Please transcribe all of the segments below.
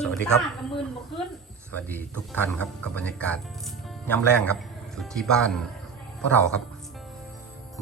สวัสดีครับหมื่นป้ากับหมื่นบ่ขึ้นสวัสดีทุกท่านครับกับบรรยากาศย่ำแรงครับ อยู่ที่บ้านพวกเราครับ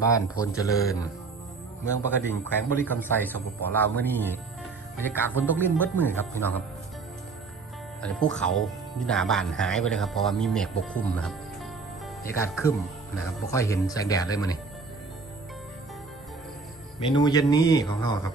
บ้านพลเจริญ เมืองปากกดิ่งแขวงบริกรรมไซสปปลาวเมื่อนี้บรรยากาศฝนตกลิ่นเบิดมือครับพี่น้องครับ อันนี้ภูเขาที่หนาบ้านหายไปเลยครับเพราะว่ามีเมฆปกคลุมนะครับบรรยากาศครึ้มนะครับไม่ค่อยเห็นแสงแดดเลยมื่อนี้เมนูเย็นนี้ของเราครับ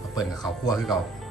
มาเปิดกับเขาวคั่วคือเก่าป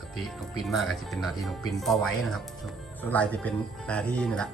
กติน้องปินมากอาจจะเป็นหน้าที่น้องปินป้อไว้นะครับสส่วนลายจะเป็นหน้าที่นี่แหละ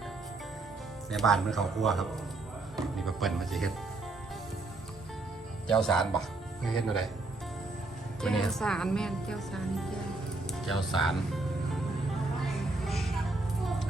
ในบ้านเมื่อเขาครัวครับ นี่มาเปิดมาจะเห็นเจ้าสารบ่ไม่เห็นอะไรตัวนี้เจ้าสารแม่นเจ้าสารนี่เจ้าเจ้าสาร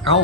เอ้า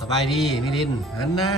สบายดีนิดินอันน่า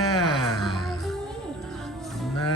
อันน่า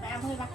ไปเอาให้ปะ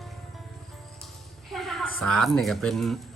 สารเนี่ยก็เป็นอ่า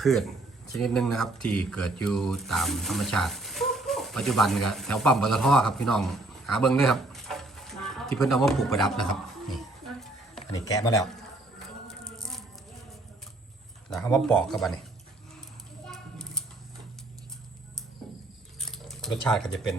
พืชชนิดหนึ่งนะครับ ที่เกิดอยู่ตามธรรมชาติ ปัจจุบันก็แถวปั๊มปตทครับพี่น้องหาเบิ้งเลยครับมาเอาที่เพิ่นเอามาปลูกประดับนะครับนี่อันนี้แกะมาแล้วแล้วเขามาปอกกับอันนี้รสชาติก็จะเป็น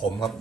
ขมๆครับ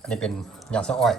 อันนี้เป็นยาสะอ้อย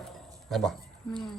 แม่นบ่แม่น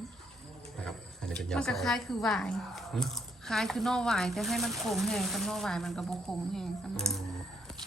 นะครับ อันนี้เป็นยามันสะก็อ้คล้าอยยคือหวายหืมคล้ายคือหนอหวายแต่ให้มันขมแห้งกับหนอหวายมันก็บ่ขมแห้งสำหอืรับม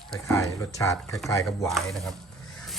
คล้ายๆรสชาติคล้ายๆกับหวายนะครับ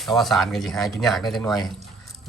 แต่ว่าสารก็จะหากินยากได้จังหน่อย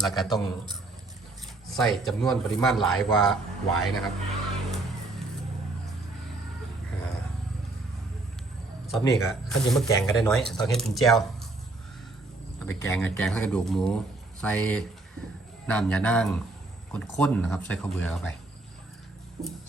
แล้วก็ต้องใส่จำนวนปริมาณหลายกว่าหวายนะครับอ่าซับนี่ก็ถ้าจะมาแกงก็ได้น้อยต้องเฮ็ดเป็นแจ่วเอาไปแกงกับแกงใส่กระดูกหมู ใส่น้ำยานั่ง ข้นๆนะครับ ใส่ข้าวเบื่อเข้าไป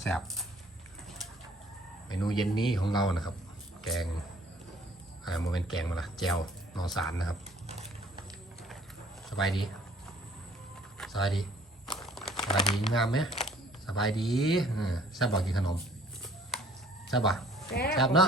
แซ่บเมนูเย็นนี้ของเรานะครับ แกงอ่าโมเมนต์แกงมาละแจวนอสารนะครับ สบายดีสบายดีสบายดีงามไหมสบายดีเออแซ่บบอกกินขนมแซ่บปะแซ่บเนาะ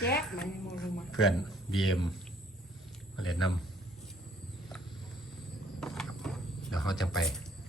แจ๊กมันโมลงมาเพื่อน BM มาเรียนนำเดี๋ยวเขาจะไป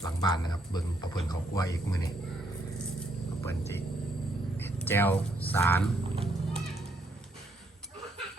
หลังบ้านนะครับ เบิ่งประเพิ่นเขากลัวอีกมือนี่ประเพิ่นจิเฮ็ดแจวสาร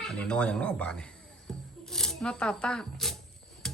อันนี้นออย่างนอบาทนี่หนอเต่าตาด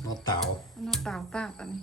นอเต่าหนอเต่าตาดอันนี้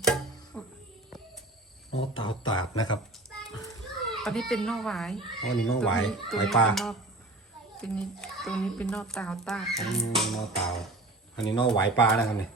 นอเต่าตาดนะครับ อันนี้เป็นหนอหวายอ๋อนี่นอไหวตัวไหวนี้ปลาตัวนี้ตัวนี้เป็นหนอเต่าตาดอืมนอเต่าอันนี้นอไหวปลานะครับนี่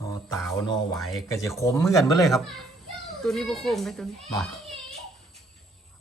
นอเต่านอไหวก็จะคมเหมือนกันไปเลยครับ ตัวนี้บ่คมไหมตัวนี้บ่า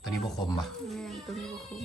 ตัวนี้บคมบ่ะแม่นตัวนี้บ่คม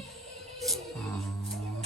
อืม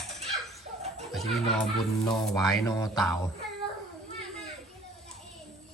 ไปที่นอบุญนอไหวายนอเต่า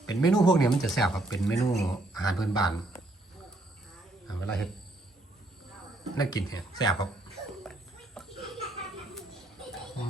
เป็นเมนูพวกนี้มันจะแซ่บครับ เป็นเมนูอาหารพื้นบ้านอ่าเวลาเฮ็ดน่ากินเนี่ยแซ่บครับ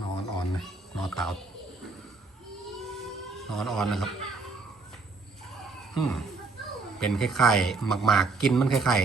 นอนอ่อนนะนอเต่าน อนอ่อนนะครับ อืมเป็นคล้ายๆหมากๆกินมันคล้าย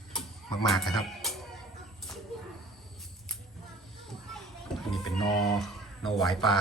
ๆหมากๆนะครับ อันนี้เป็นนอนอหวายปลา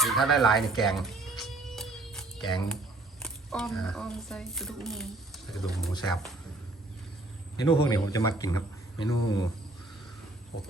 คือถ้าได้หลายเนี่ยแกง แกงอ้อมอ้อมใส่กระดูกหมูกระดูกหมูแซ่บ เมนูพวกนี้ผมจะมากินครับ เมนูพวก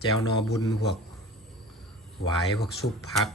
แจวนอบุญพวกหวายพวกซุปพัก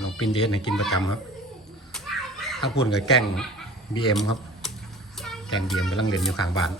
น้องปินเดชให้กินประจำครับ ถ้าพูดกับแกงบีเอ็มครับ แกงบีเอ็มกำลังเล่นอยู่ข้างบ้าน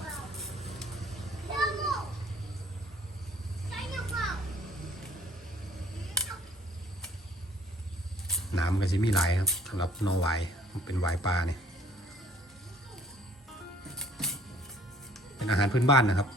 น้ำก็จะมีหลายครับสำหรับนอหวายเป็นหวายปลาเนี่ย เป็นอาหารพื้นบ้านนะครับ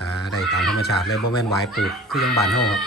หาได้ตามธรรมชาติเลยบ่แม่นหวายปลูกคือยังบานเฮาครับ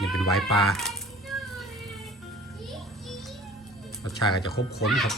นี่เป็นหวายปลารสชาติก็จะครบข้นครับ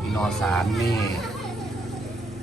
มีนอสารนี่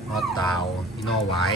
นอเตามีนอหวาย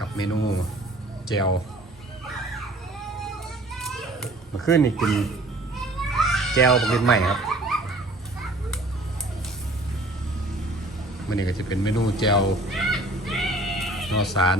กับเมนูเจล เมื่อคืนนี่กินแจวบักเล่นใหม่ครับมันนี่ก็จะเป็นเมนูแจวนอสาร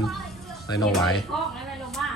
ใส่หนอไหวายกล้องอะไรลงมา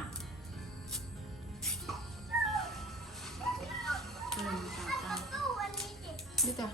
นี่จ้ะ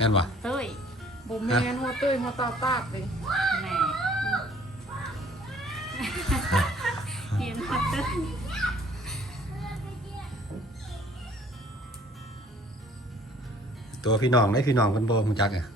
นั่นวะเต้ยบ่แมนหัวตุ้ยหัวตาตากเลยแหม่ เห็นหัดเต้ยตัวพี่น้องได้พี่น้องคนโบมุจักเนี่ย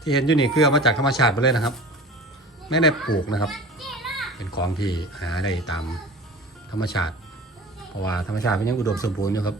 ที่เห็นอยู่นี่คือเอามาจากธรรมชาติไปเลยนะครับ ไม่ได้ปลูกนะครับ เป็นของที่หาได้ตามธรรมชาติ เพราะว่าธรรมชาติเป็นยังอุดมสมบูรณ์อยู่ครับ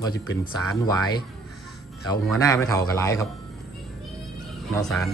ว่าจะเป็นสารหวายแถวหัวหน้าไม่เท่ากับหลายครับ นอสาร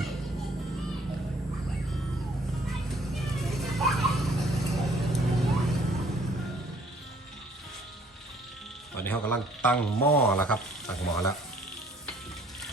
ตอนนี้เขากำลังตั้งหม้อแล้วครับ ตั้งหม้อแล้ว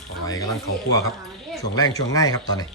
ปล่อยกำลังเขาคั่วครับช่วงแรงช่วงง่ายครับตอนนี้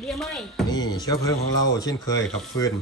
เบียร์ไหมนี่เชื้อเพลิงของเราเช่นเคยครับฟืน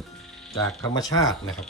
จากธรรมชาตินะครับ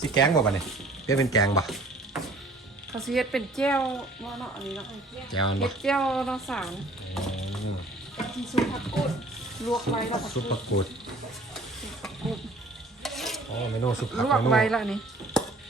สิแกงบ่บ่เนี่ยเปลี่ยนเป็นแกงบ่ เขาสิเฮ็ดเป็นแก้วว่าเนาะอันนี้เนาะแกงบ่เฮ็ดแก้วนอสารอืมเป็นที่ซุปผักกุดลวกไว้แล้วผักซุปกุผัดกกูดกุดอ๋อเมนูซุปผักลวกเมนูไว้แล้วนี่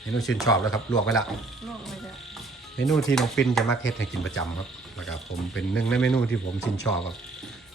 เมนูชื่นชอบแล้วครับลวกไว้ละ ลวกไว้แล้วเมนูที่น้องปิ้นจะมักเฮ็ดให้กินประจำครับแล้วก็ผมเป็นหนึ่งในเมนูที่ผมชื่นชอบครับ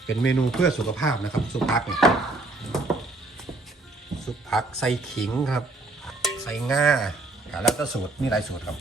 เป็นเมนูเพื่อสุขภาพนะครับซุปผักนี่ซุปผักใส่ขิงครับ ใส่ง่าแล้วก็สูตรมีหลายสูตรครับ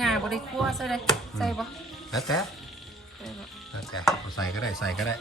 งาบ่ได้คั่วใส่เลยใส่บ่แล้วแต่ใส่บ่แล้วแต่เอาใส่ก็ได้ใส่ก็ได้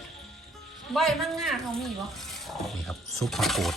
ใบมังงาเขามีบ่นี่ครับซุปผักกูด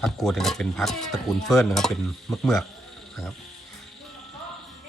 ผักกูดเนี่ยก็เป็นผักตระกูลเฟิร์นนะครับเป็นเมือกเมือกๆนะครับ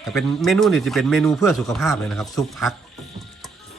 แต่เป็นเมนูนี่จะเป็นเมนูเพื่อสุขภาพเลยนะครับ ซุปผัก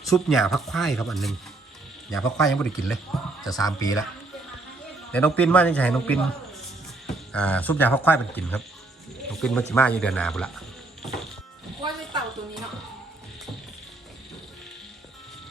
ซุปหญ้าผักควายครับอันหนึงหญ้าผักควายยังไม่ได้กินเลย จะสามปีแล้วเดี๋ยวน้องปินว่าจะให้น้องปิน อ่าซุปหญ้าผักควายเป็นกินครับน้องปินมันจิมาอยู่เดือนหนาพุ่นละคั่วในเตาตัวนี้เนาะ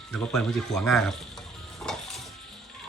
เดี๋ยวมาเปิดมันจะขัวง่าครับ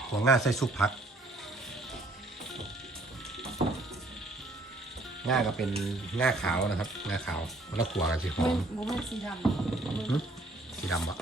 ขัวง่าใส่ซุปผัก ง่าก็เป็นง่าขาวนะครับ ง่าขาวแล้วขัวกันสีหอมันมบ่แม่นสีดำหึสีดำอะ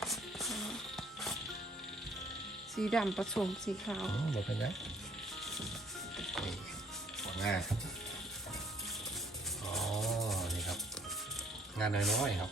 สีดำผสมสีขาวอ๋อบอกเป็นไงนี่ ง่าครับอ๋อ นี่ครับ งานน้อยๆครับ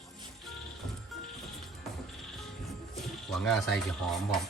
ขัวง่าใส่จะหอมบอก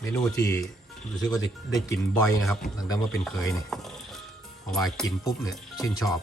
เมนูที่รู้สึกว่าจะได้กินบ่อยนะครับหลังจากว่าเป็นเคยเนี่ยเพราะว่ากินปุ๊บเนี่ยชื่นชอบ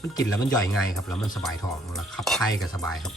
มันกินแล้วมันย่อยง่ายครับ แล้วมันสบายท้องแล้วขับไถ่ก็สบายครับ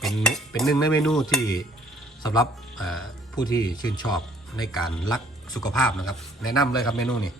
เป็นเป็นหนึ่งในเมนูที่สำหรับผู้ที่ชื่นชอบ ในการรักสุขภาพนะครับ แนะนำเลยครับเมนูนี้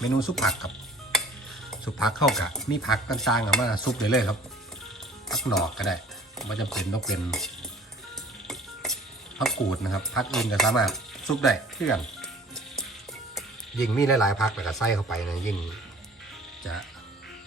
เมนูซุปผักครับ ซุปผักเข้ากับมีผักต่างๆเอามาซุปเลยเลยครับผักดอกก็ได้ไม่จำเป็นต้องเป็นผักกูดนะครับผักอื่นก็สามารถซุปได้เพื่อนยิ่งมีหลายๆผักแล้วก็ใส่เข้าไปนะยิ่งจะ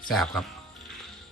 แซ่บครับ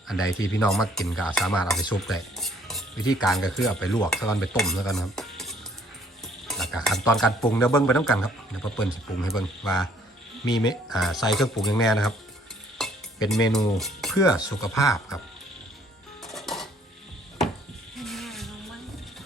อันใดที่พี่น้องมักกินก็สามารถเอาไปซุปได้วิธีการก็คือเอาไปลวกแล้วกันไปต้มแล้วกันครับ แล้วก็ขั้นตอนการปรุงเดี๋ยวเบิ้งไปต้องกันครับเดี๋ยวพอเปิ้ลสิปรุงให้เบิ้งว่ามีเมอ่าใส่เครื่องปรุงอย่างแน่นะครับ เป็นเมนูเพื่อสุขภาพครับ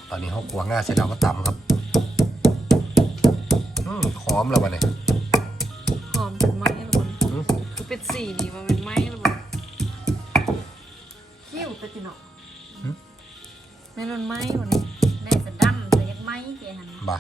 ตอนนี้เขากลัวง่าเสร็จแล้วก็ตำครับอืมหอมแล้ววะเนี่ยหอมถึงไหมแล้วบ่อืมคือเป็นสีนี่มันเป็นไหมแล้วบ่คิ้วตะกินเนาะแม่นมันไหมวันนี้ได้จะดำแต่ยังไหมเจหันบ่ะ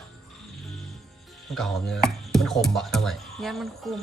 มันก็หอมเลยนะมันขมบะทำไมยานมันคุม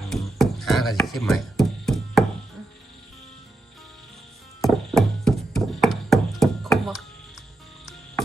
อืมหาอะไรสิเข้มไหมคุมบ่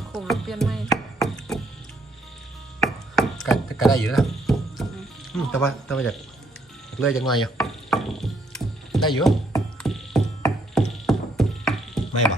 คุมแล้วเปลี่ยนไหมก็ก็ได้อยู่นะอืมแต่ว่าแต่ว่าจะเลื่อยจังไงอะได้อยู่ไม่บ่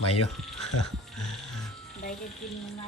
ไม่อยู่ได้จะ กินไหม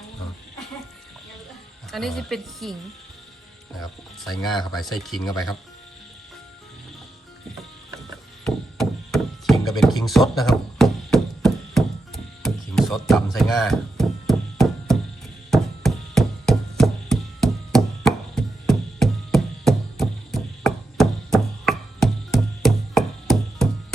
อันนี้จะเป็นขิงนะครับใส่ง่าเข้าไปใส่ขิงเข้าไปครับคิงก็เป็นคิงสดนะครับคิงสดตำใส่ง่า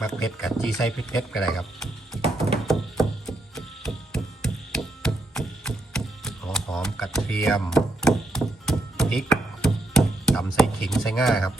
มักเผ็ดกับจีไส่พริกเผ็ดก็ได้ครับหัวหอมกระเทียมพริกตำใส่ขิงใส่ง่าครับ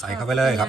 ใส่เข้าไปเลยครับ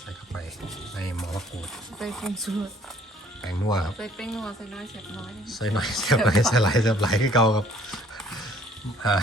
ใส่เข้าไปในหมอมะกรูดไปปรุงสูตรแป้งนัวครับไปเป็นนัวใส่น้อยเสียบน้อยนะใส่หน่อยเสียบหน่อยใส่หลายเสียบหลายคือเก่าครับอ่า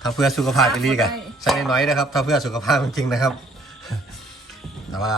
ถ้าเพื่อสุขภาพจะรีกันใส่น้อยๆนะครับ ถ้าเพื่อสุขภาพจริงๆนะครับ แต่ว่า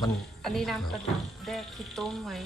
มัน อันนี้น้ำปลาแดกที่ต้มไว้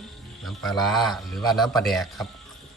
น้ำปลาร้าหรือว่าน้ำปลาแดกครับ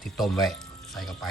ที่ต้มไว้ใส่เข้าไป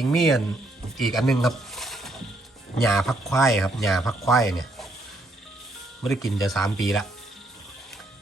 ยิงเมียนอีกอันหนึงครับหญ้าพักควายครับหญ้าพักควายเนี่ยไม่ได้กินจะสามปีละ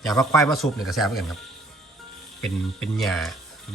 หญ้าพักควายมาซุปเนี่ยก็แซ่บเหมือนกันครับ เป็นเป็นหญ้า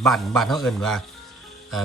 บ้านบ้านเขาเอิ้นว่า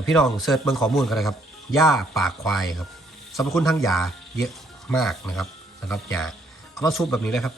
พี่น้องเสิร์ชเบิ่งข้อมูลกันนะครับหญ้าปากควายครับสรรพคุณทางยาเยอะมากนะครับสำหรับยาเอามาซุปแบบนี้เลยครับ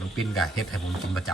น้องปิ้นกับเฮ็ดให้ผมกินประจ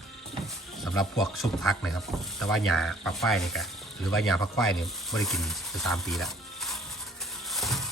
ำสำหรับพวกซุปพักนะครับ แต่ว่าหญ้าปากควายเนี่ยก็ หรือว่าหญ้าพักควายเนี่ยไม่ได้กินไปสามปีแล้ว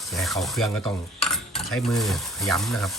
จะให้เขาเครื่องก็ต้องใช้มือขยำนะครับ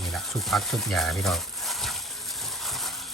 นี่แหละซุปพักซุปหยาพี่น้อง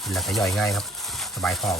กินแล้วก็ย่อยง่ายครับ สบายท้อง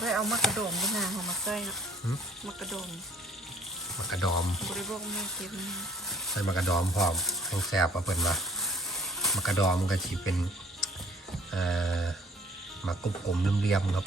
ไปเอามะกระโดมด้วยนะของมาใส่นะหืมมะกระโดมมากระดอม บริบอกแม่เก็บนะใส่มากระดอมพร้อมแห้งแซ่บเอาเปิ่นมามากระดอมก็จะเป็นเอ่อมากลมๆเรียมๆครับ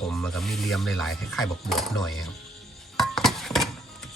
กลมๆมันก็มีเรียมหลายๆคล้ายๆบวบๆหน่อยครับ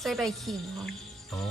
ใส่ใบขิงก่อนอ๋อ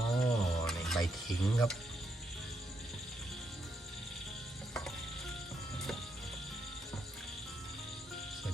ในใบทิ้งครับ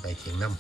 ใส่ใบเขียงน้ำ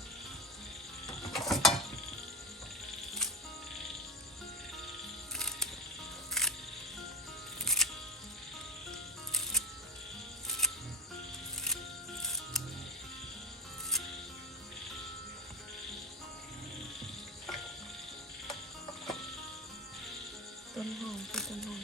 ต้นหอมคือต้นหอม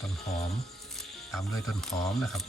ต้นหอม ตามด้วยต้นหอมนะครับ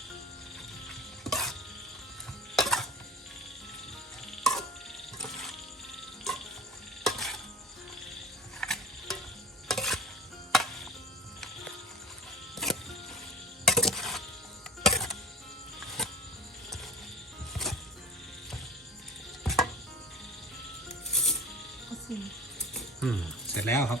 ร็จแล้วครับ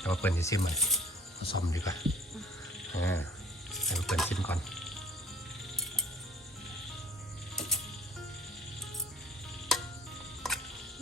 เรามาเปิดที่ซิมเลยมาซ่อมดีกว่าอ่าให้มาเปิดซิมก่อนน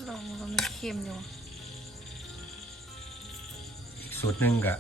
ลองแล้วมันเค็มอยู่อีกสูตรหนึ่งก็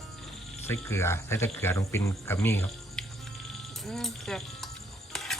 ใส่เกลือใส่แต่เกลือลงเป็นกัมมี่ครับ อืมเจ็บ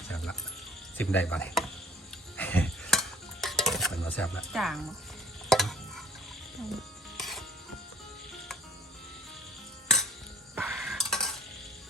แซ่บละซิมได้ปะเนี่ยเป็นมาแซ่บละจางเหรอ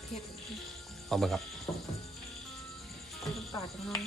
เผ็ดลองมาครับน้ำตาจังเลย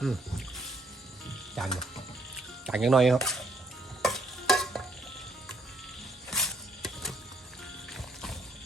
อืมจานเดียวจานยังน้อยครับ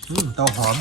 อืมเต้าหอม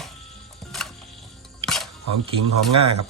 หอมขิงหอมง่าครับ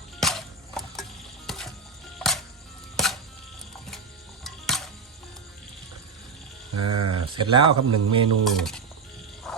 เสร็จแล้วครับหนึ่งเมนู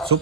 ซุป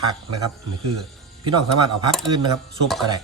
ผักนะครับนี่คือ พี่น้องสามารถเอาผักอื่นนะครับ ซุปก็ได้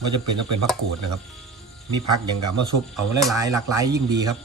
ว่าจะเป็นจะเป็นผักกูดนะครับ มีผักอย่างกับมาซุปเอาหลายๆหลากหลายยิ่งดีครับ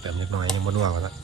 เติมนิดหน่อยยังบนัวกว่าละ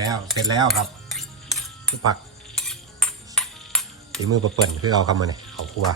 แล้วเสร็จแล้วครับซุปผักฝีมือปเปิ่นคือเอาคำมาเนี่ยเขาครัว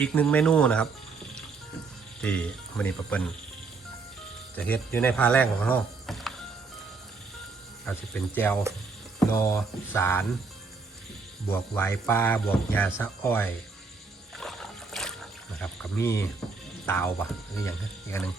อีกหนึ่งเมนูนะครับ ที่มันนี่ปะเปิลจะเฮ็ดอยู่ในพาแรงของเราอาจจะเป็นแจวนอสาร บวกไหวปลาบวกยาสะอ้อย ครับกับมีตาวปะนี่อย่างนี้อีกอันหนึ่ง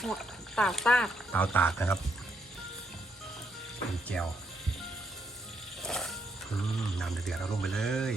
หัวตาซาดตาวตากนะครับเป็นแจวอืมน้ำเดือดๆเอาลงไปเลย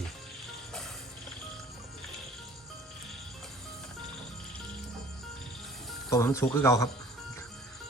ต้มน้ำซุปคือเก่าครับ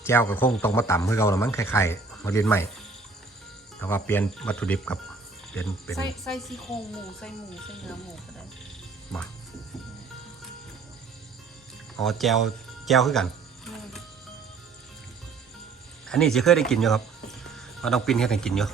แจ้วกับคงต้องมาต่ำคือเก่าละมั้งไข่ๆมาเรียนใหม่แต่ว่าเปลี่ยนวัตถุดิบกับเปลี่ยนเป็นใส่ใส่ซี่โครงหมูใส่หมูใส่เนื้อหมูก็ได้มา อ๋อแจวแจวคือกัน อันนี้จะเคยได้กินอยู่ครับเราต้องปิ้นให้ได้กินอยู่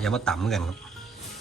อย่ามาต่ำเหมือนกันครับ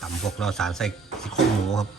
ต่ำพวกเราสารใส่ซี่โครงหมูครับ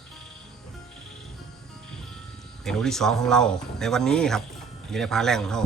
เมนูที่สองของเราในวันนี้ครับอยู่ในพาแรงของเรา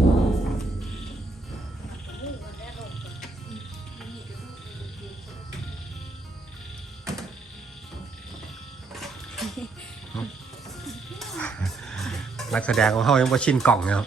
นักแสดงของเขายังว่าชินกล่องนะครับ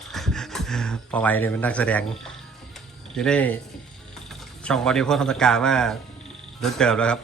พอไว้เนี่ยเป็นนักแสดงอยู่ได้ช่องบอดี้โพสทำสกามาโดนเติบแล้วครับ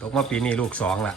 ตกมาปีนี้ลูกสองละ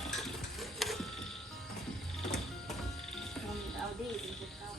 เอาดิเป็นสุดเก้า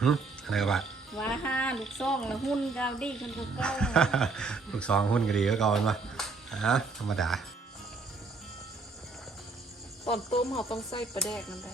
หึอะไรกันบ้างว้าฮ่าลูกซ่องแล้วหุ้นกเอาดิคนสุดเก้าลูกสองหุ้นก็ดีก็ก่อนมาฮะธรรมดาต อนต้มเขาต้องใส่ปลาแดกนั่นไป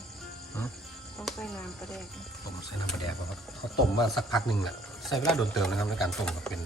หือต้องใส่น้ำปลาแดกนะต้มใส่น้ำปลาแดกก่อนครับเขาต้มมาสักพักหนึ่งแหละใส่เวลาโดนเติมนะครับในการต้มก็เป็น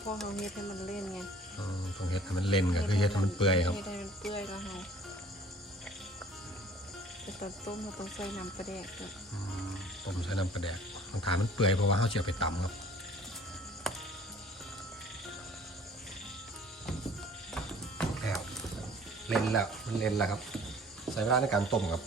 เพราะเขาเฮ็ดให้มันเล่นไงอืมต้องเฮ็ดให้มันเล่นก็คือเฮ็ดให้มันเปื่อยครับเฮ็ดให้มันเปื่อยแล้วเขาแต่ตอนต้มเขาต้องใส่น้ำปลาแดกด้วยอืมต้มใส่น้ำปลาแดกต้องทานมันเปื่อยเพราะว่าเขาเชียวไปตำครับ เล่นแล้วมันเล่นแล้วครับ ใส่เวลาในการต้มครับ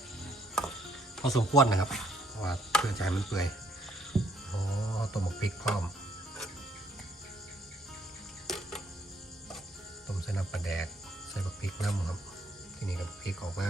พอสมควรนะครับเพราะว่าเพื่อจะให้มันเปื่อยอ๋อต้มหมกพริกพร้อมต้มใส่น้ำปลาแดกใส่บักพริกน้ำครับ ทีนี้กับพริกออกมา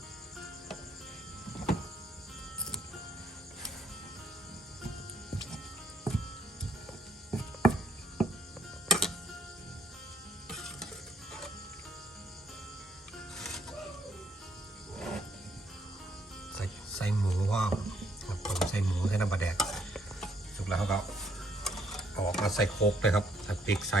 ออกมาใส่โครกเลยครับใส่พริกใส่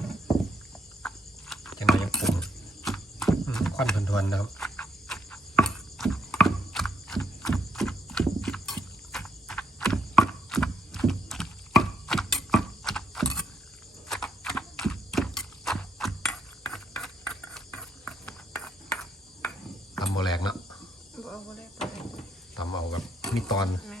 มีตอนแม่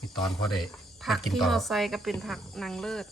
มีตอนพอได้ผักกินที่ต่อเราใส่ก็เป็นผักนางเลิศ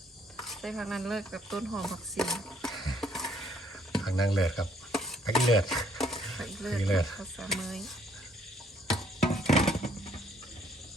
ใส่ผักนางเลิศกับต้นหอมผักชีผักนางเลือดครับผักอีเลือดผักอีเลิผักอีเลิศศ ภาษาเมย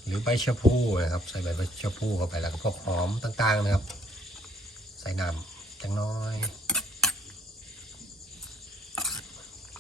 หรือใบชะพูนะครับ ใส่ใบชะพูเข้าไปแล้วก็พวกหอมต่างๆนะครับ ใส่น้ำจังน้อย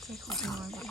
ใส่ขอบน้อยไว้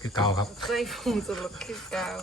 คือเกา ครับใส่ผงสุรสคือกาว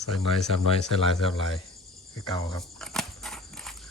ใส่น้อยแซบน้อยใส่หลายแซบหลายคือเกาครับ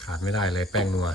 ขาดไม่ได้เลยแป้งนัว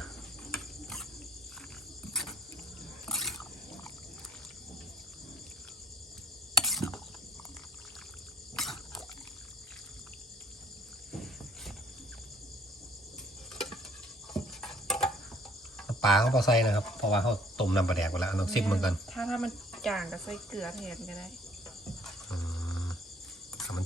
น้ำปลาเขาพอใส่นะครับ เพราะว่าเขาต้มน้ำปลาแดกไปแล้วเอาน้ำซิมเหมือนกัน ถ้าถ้ามันจางก็ใส่เกลือแทนก็ได้อืมถ้ามัน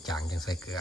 จางยังใส่เกลือ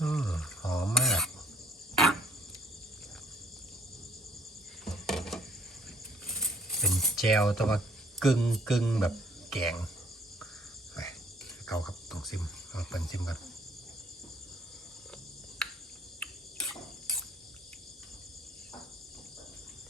อืมหอมมาก เป็นเจลแต่ว่ากึ่งกึ่งแบบแกง ไป เกาครับต้องซิม เอาเป็นซิมกัน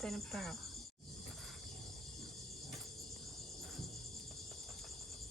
ใส่น้ำเปล่า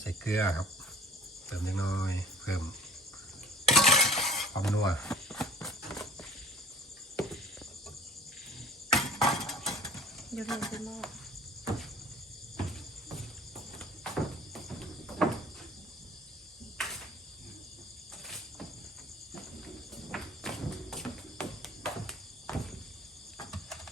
ใส่เกลือครับ เติมเล็กน้อย เพิ่มความนัว เดี๋ยวลงใส่หม้อ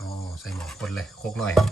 อ๋อใส่หมอคนเลยโคกหน่อยครั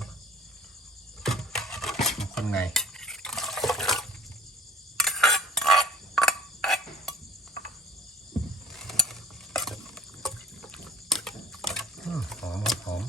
บคนไง อืมหอมครับหอม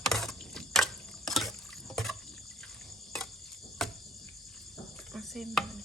เอาเส้นมัน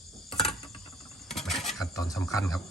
ไปขั้นตอนสำคัญครับ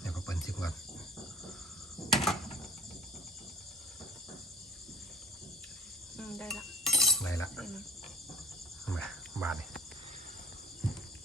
เดี๋ยวก็เปิดซิมก่อนอืมได้ละได้ละใส่มันมาบาทนี่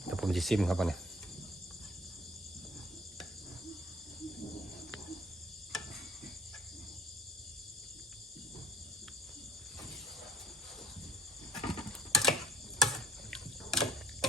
เดี๋ยวผมจะซิมครับวันนี้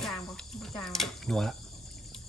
จางปะไม่จางปะ นัวละ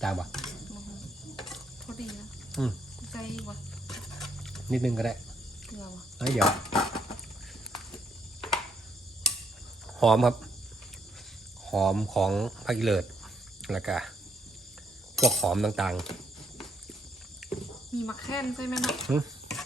จางปะ บ่ฮู้พอดีนะ อืม ใส่ปะ นิดนึงก็ได้เกลือปะน้อยเดี๋ยว หอมครับ หอมของผักอีเลิศแล้วก็พวกหอมต่าง มีมะแคนใช่ไหมนะหึ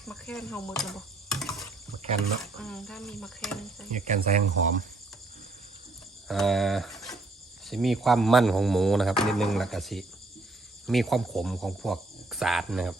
มะแคนเฮาหมดแล้วปะๆมะแกนเนาะอืมถ้ามีมะแคนใส่เนี่ยแกนใส่แห้งหอมอ่าสิมีความมั่นของหมูนะครับ นิดนึงแล้วก็สิ มีความขมของพวกสาดนะครับ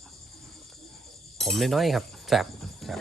ผมน้อยๆครับแซ่บแซ่บ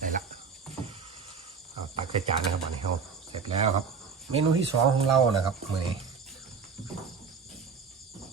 ได้ละได้ละเอาตักใส่จานนะครับบอันนี้เราเสร็จแล้วครับ เมนูที่สองของเรานะครับเมื่อนี้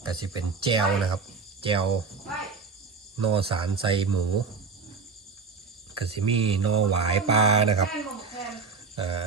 ก็จะเป็นแจวนะครับ แจวโนสารใส่หมูก็จะมีโนหวายปลานะครับอ่า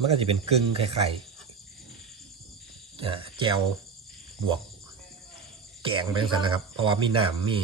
มันก็จะเป็นกึ่งไข่ๆอ่แจวบวกแกงเป็นสันนะครับ เพราะว่ามีน้ำมี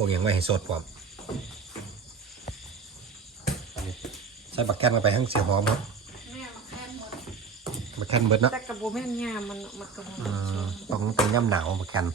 วกอย่างไว้ให้สดพร้อมใส่บักแกนมาไปทั้งเสียหอมครับแม่มะแคนหมดบักแกนเบิดเนาะแต่กระโบแม่นยามมันมันกระโบอืมต้องเป็นย่ำหนาวบักแกน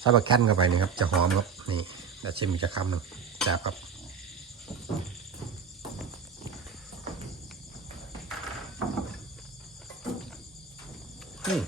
ใส่บักแกนเข้าไปนี่ครับจะหอมครับนี่เดี๋ยวชิมอีกจะคำหนึ่งแซ่บครับอืม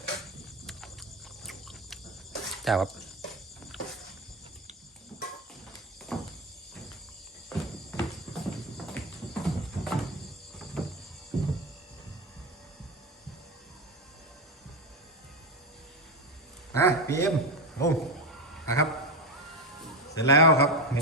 แซ่บครับ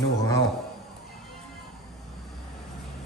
นูของเรา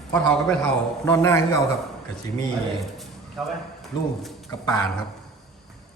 พ่อเทาก็ไม่เทานอนหน้าขึ้นเราครับกับชิมี่เข้าไปลุงกับปานครับ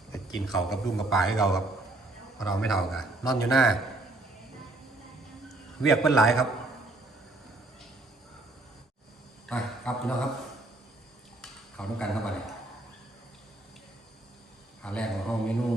ไปกินเขาวกับลุงกับปานให้เราครับเพราะเราไม่เท่ากันนอนอยู่หน้า เวียกเป็นหลายครับอะครับพี่น้องครับ เขาต้องการเข้าไปขาแรกของห้องเมนู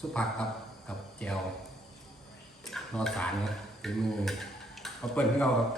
ซุปผักครับกับแจวนอสารครับ เป็นมือเขาเปิดให้เราครับ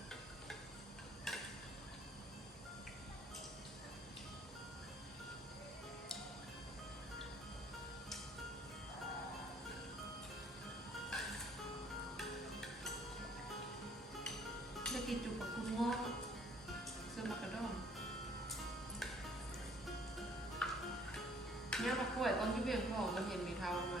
นี่ยมากล้วยตอนที่เบี่ยงพ่อมันเห็นมีเท้ามา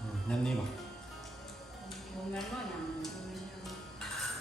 อืมนั่นนี่ป่ะโหงนั้นว่าหยัง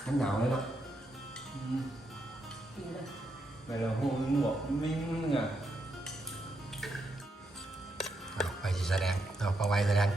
น้ำหนาวเลยเนาะปีเลยไปเราหูมึงบอกไม่มึงอะเอาไปสิแสดงเอาพอไหวแสดง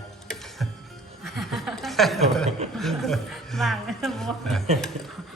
วางบ่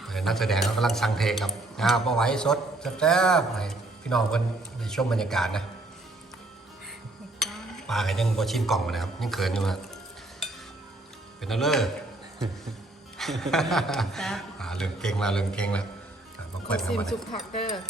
เออนักแสดงเขากำลังสั่งเทคครับอ่าพอไหวสดแซ่บๆให้พี่น้องคนในช่วงบรรยากาศนะ ปลากันยังบ่ชินกล่องมานะครับยังเขินอยู่นะเป็นนั่นเลยครับอ่าเริ่มเก่งแล้วเริ่มเก่งแล้วอ่ามาก็เปิดซิเข้ามมาเลซุยปผักเตอร์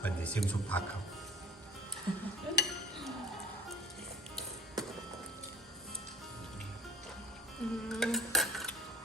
เป็นสิซิมซุปผักครับ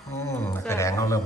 อืมนักแสดงเขาเริ่ม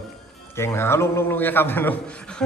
เก่งนะเอาลุงลุงลุงอย่าทำนะลุงครั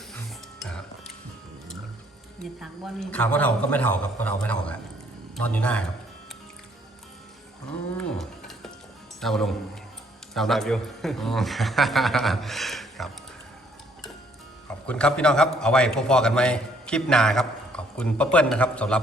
บ อย่าตักบ่มีขาวพ่อเฒ่าก็ไม่เฒ่าครับพ่อเฒ่าไม่เฒ่ากันนอนอยู่หน้าครับอืมเจ้าลุงเจ้าดัดับบอยู่อืมครับ ขอบคุณครับพี่น้องครับ เอาไว้พอๆกันไหมคลิปหน้าครับ ขอบคุณป้าเปิ้ลนะครับสำหรับ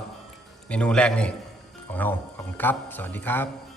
เมนูแรกนี่ของเราขอบคุณครับ สวัสดีครับ